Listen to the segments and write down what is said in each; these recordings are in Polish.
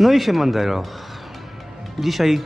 No i się Mandero. Dzisiaj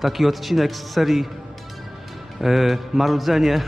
taki odcinek z serii e, Marudzenie.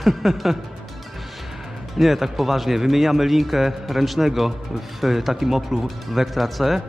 Nie, tak poważnie. Wymieniamy linkę ręcznego w takim Oplu Vectra C.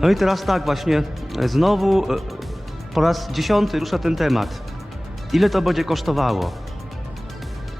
No i teraz tak właśnie, znowu e, po raz dziesiąty rusza ten temat. Ile to będzie kosztowało?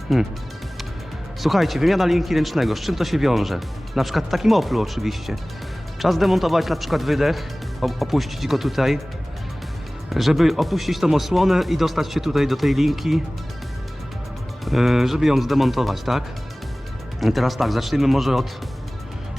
Hmm. Słuchajcie, wymiana linki ręcznego, z czym to się wiąże? Na przykład w takim Oplu oczywiście. Czas zdemontować na przykład wydech, opuścić go tutaj, żeby opuścić tą osłonę i dostać się tutaj do tej linki, e, żeby ją zdemontować, tak? I teraz tak, zacznijmy może od,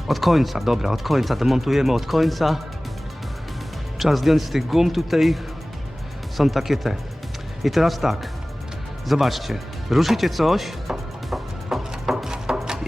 od końca, dobra, od końca, demontujemy od końca. Trzeba zdjąć z tych gum tutaj, są takie te. I teraz tak, zobaczcie, ruszycie coś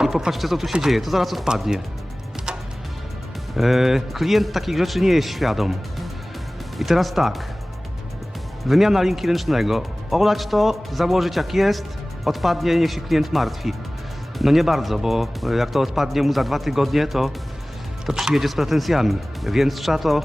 i popatrzcie co tu się dzieje, to zaraz odpadnie. E, Klient takich rzeczy nie jest świadom. I teraz tak, wymiana linki ręcznego, olać to, założyć jak jest, odpadnie, niech się klient martwi. No nie bardzo, bo jak to odpadnie mu za dwa tygodnie, to, to przyjedzie z pretensjami. Więc trzeba to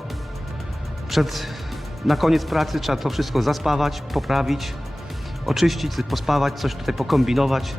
przed, na koniec pracy trzeba to wszystko zaspawać, poprawić, oczyścić, pospawać, coś tutaj pokombinować.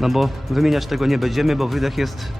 No bo wymieniać tego nie będziemy, bo wydech jest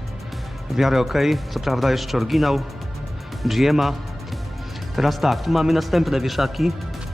w miarę ok. Co prawda jeszcze oryginał GMA. Teraz tak, tu mamy następne wieszaki,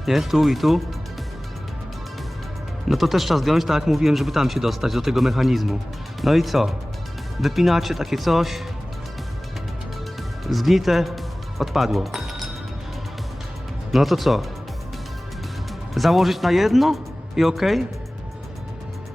nie? Tu i tu. No to też trzeba zdjąć, tak jak mówiłem, żeby tam się dostać do tego mechanizmu. No i co? Wypinacie takie coś. Zgnite, odpadło. No to co? Założyć na jedno i ok?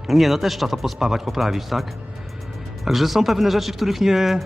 Nie, no też trzeba to pospawać, poprawić, tak? Także są pewne rzeczy, których nie.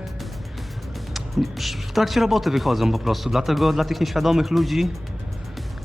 W trakcie roboty wychodzą po prostu. Dlatego dla tych nieświadomych ludzi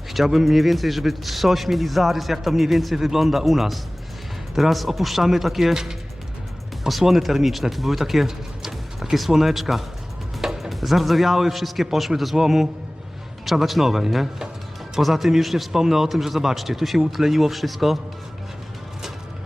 chciałbym mniej więcej, żeby coś mieli zarys, jak to mniej więcej wygląda u nas. Teraz opuszczamy takie osłony termiczne. Tu były takie, takie słoneczka. Zardzewiały, wszystkie poszły do złomu. Trzeba dać nowe, nie? Poza tym już nie wspomnę o tym, że zobaczcie, tu się utleniło wszystko.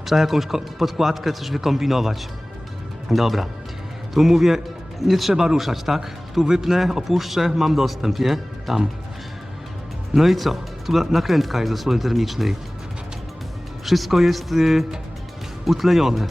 Trzeba jakąś podkładkę, coś wykombinować. Dobra. Tu mówię, nie trzeba ruszać, tak? Tu wypnę, opuszczę, mam dostęp, nie? Tam. No i co? Tu na- nakrętka jest osłony termicznej. Wszystko jest y, utlenione.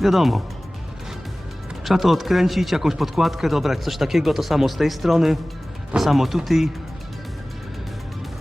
Wiadomo. Trzeba to odkręcić, jakąś podkładkę dobrać, coś takiego. To samo z tej strony, to samo tutaj.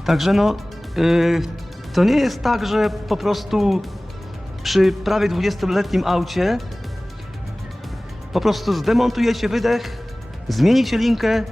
Także no, y, to nie jest tak, że po prostu przy prawie 20-letnim aucie po prostu zdemontujecie wydech, zmienicie linkę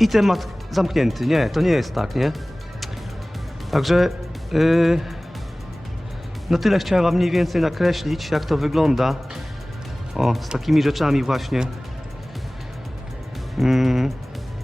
i temat zamknięty. Nie, to nie jest tak, nie? Także yy, no tyle chciałem Wam mniej więcej nakreślić, jak to wygląda. O, z takimi rzeczami właśnie. Mm.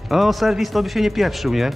O, serwis to by się nie pieprzył, nie?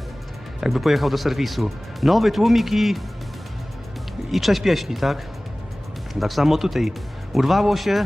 Jakby pojechał do serwisu. Nowy tłumik i, i cześć pieśni, tak? Tak samo tutaj. Urwało się,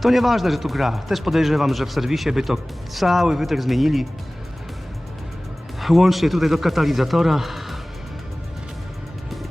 to nieważne, że tu gra. Też podejrzewam, że w serwisie by to cały wydech zmienili. Łącznie tutaj do katalizatora.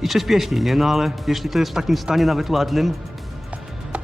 I cześć pieśni, nie? No ale jeśli to jest w takim stanie nawet ładnym,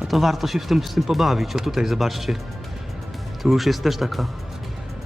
no to warto się w tym, z tym pobawić. O tutaj zobaczcie. Tu już jest też taka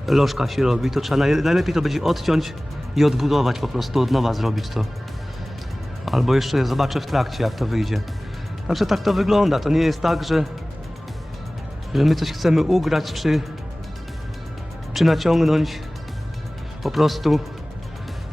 lożka się robi. To trzeba najle- najlepiej to będzie odciąć i odbudować, po prostu od nowa zrobić to. Albo jeszcze zobaczę w trakcie, jak to wyjdzie. Także tak to wygląda. To nie jest tak, że, że my coś chcemy ugrać, czy, czy naciągnąć. Po prostu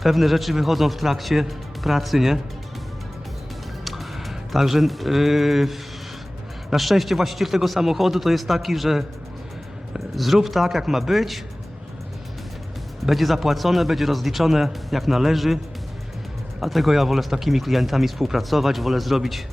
pewne rzeczy wychodzą w trakcie pracy, nie? Także yy, na szczęście właściciel tego samochodu to jest taki, że zrób tak, jak ma być. Będzie zapłacone, będzie rozliczone jak należy. Dlatego ja wolę z takimi klientami współpracować, wolę zrobić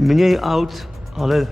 mniej aut, ale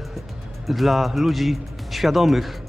dla ludzi świadomych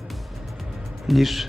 niż,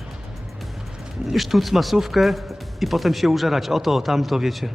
niż tuc masówkę i potem się użerać o to, o tamto, wiecie.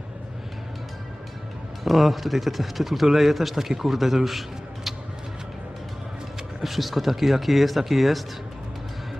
O, tutaj te, te, te tutoleje też takie kurde, to już wszystko takie jakie jest, takie jest.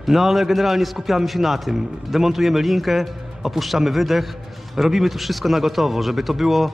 No ale generalnie skupiamy się na tym. Demontujemy linkę, opuszczamy wydech, robimy to wszystko na gotowo, żeby to było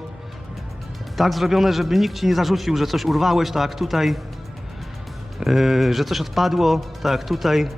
tak zrobione, żeby nikt ci nie zarzucił, że coś urwałeś, tak tutaj, yy, że coś odpadło, tak tutaj.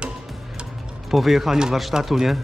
po wyjechaniu z warsztatu, nie?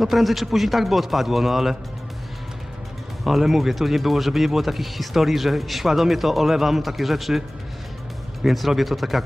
No prędzej czy później tak by odpadło, no ale... Ale mówię, to nie było, żeby nie było takich historii, że świadomie to olewam takie rzeczy, więc robię to tak jak,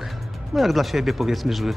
no jak dla siebie powiedzmy, żeby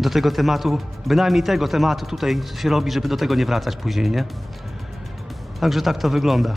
do tego tematu, bynajmniej tego tematu tutaj się robi, żeby do tego nie wracać później, nie? Także tak to wygląda.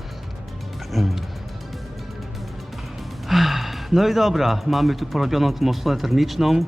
No i dobra, mamy tu porobioną tą osłonę termiczną.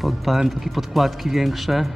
Podpałem takie podkładki większe.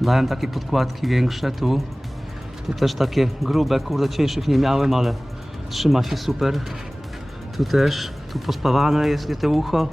Dałem takie podkładki większe tu. Tu też takie grube, kurde cieńszych nie miałem, ale trzyma się super. Tu też, tu pospawane jest nie te ucho.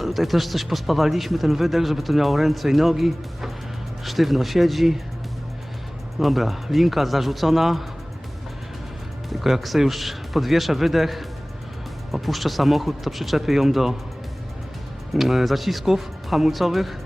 Tutaj też coś pospawaliśmy, ten wydech, żeby to miało ręce i nogi. Sztywno siedzi. Dobra, linka zarzucona. Tylko jak sobie już podwieszę wydech, opuszczę samochód, to przyczepię ją do e, zacisków hamulcowych.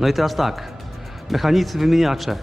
No i teraz tak, mechanicy wymieniacze.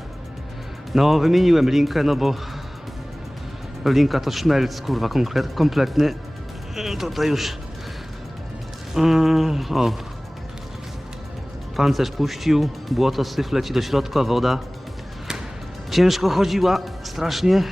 No wymieniłem linkę, no bo linka to szmelc, kurwa, kompletny. Mm, Tutaj już... Mm, o. Pancerz puścił, błoto syf leci do środka, woda. Ciężko chodziła, strasznie.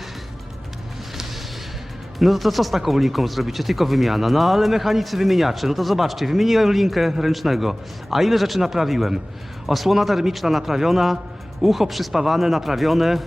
No to co z taką linką zrobicie? Tylko wymiana. No ale mechanicy wymieniacze, no to zobaczcie, wymieniłem linkę ręcznego. A ile rzeczy naprawiłem? Osłona termiczna naprawiona, ucho przyspawane, naprawione.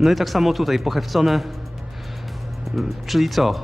No i tak samo tutaj, pochewcone. Czyli co?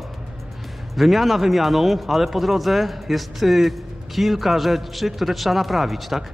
Wymiana wymianą, ale po drodze jest y, kilka rzeczy, które trzeba naprawić, tak?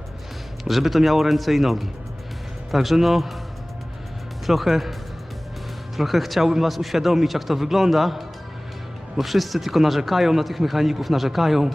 Żeby to miało ręce i nogi. Także no, trochę, trochę chciałbym Was uświadomić, jak to wygląda, bo wszyscy tylko narzekają na tych mechaników, narzekają,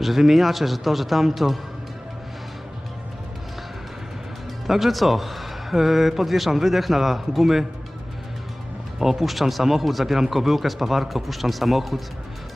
że wymieniacze, że to, że tamto. Także co? Yy, Podwieszam wydech na gumy, opuszczam samochód, zabieram kobyłkę, spawarkę, opuszczam samochód,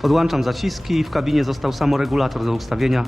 podłączam zaciski i w kabinie został samoregulator do ustawienia,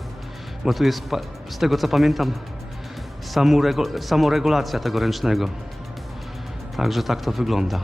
bo tu jest, z tego co pamiętam, samoregu- samoregulacja tego ręcznego. Także tak to wygląda.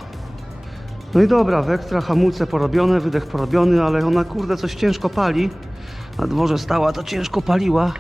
No i dobra, Vectra, hamulce porobione, wydech porobiony, ale ona kurde coś ciężko pali. Na dworze stała, to ciężko paliła.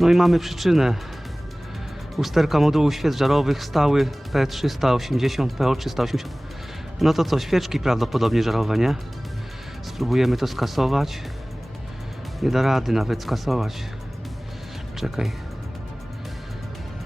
No i mamy przyczynę. Usterka modułu świec żarowych stały P380, PO380. No to co, świeczki prawdopodobnie żarowe, nie? Spróbujemy to skasować. Nie da rady nawet skasować. Czekaj.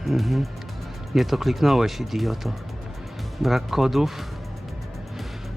Mhm. Nie to kliknąłeś, idioto. Brak kodów.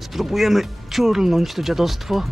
Spróbujemy ciurnąć to dziadostwo.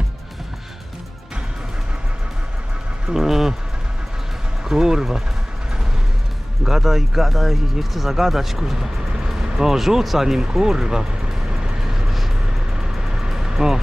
O, kurwa. Gadaj, gadaj, nie chcę zagadać, kurwa. O, rzuca nim, kurwa. O.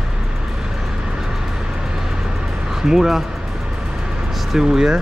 Chmura z tyłu je.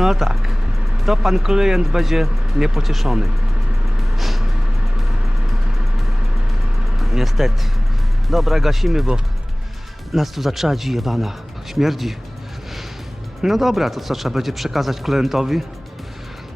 No tak. To pan klient będzie niepocieszony. Niestety. Dobra, gasimy, bo nas tu zaczadzi jebana. Śmierdzi. No dobra, to co trzeba będzie przekazać klientowi?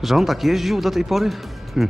Że on tak jeździł do tej pory? Hm.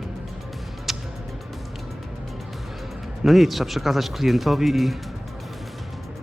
No nic, trzeba przekazać klientowi i...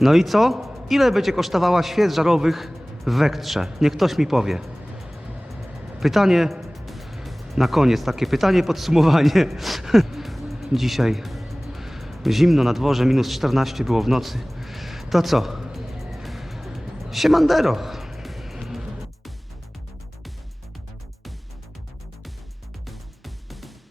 No i co? Ile będzie kosztowała świec żarowych w Wektrze? Niech ktoś mi powie. Pytanie na koniec, takie pytanie, podsumowanie. Dzisiaj zimno na dworze, minus 14 było w nocy. To co? Siemandero.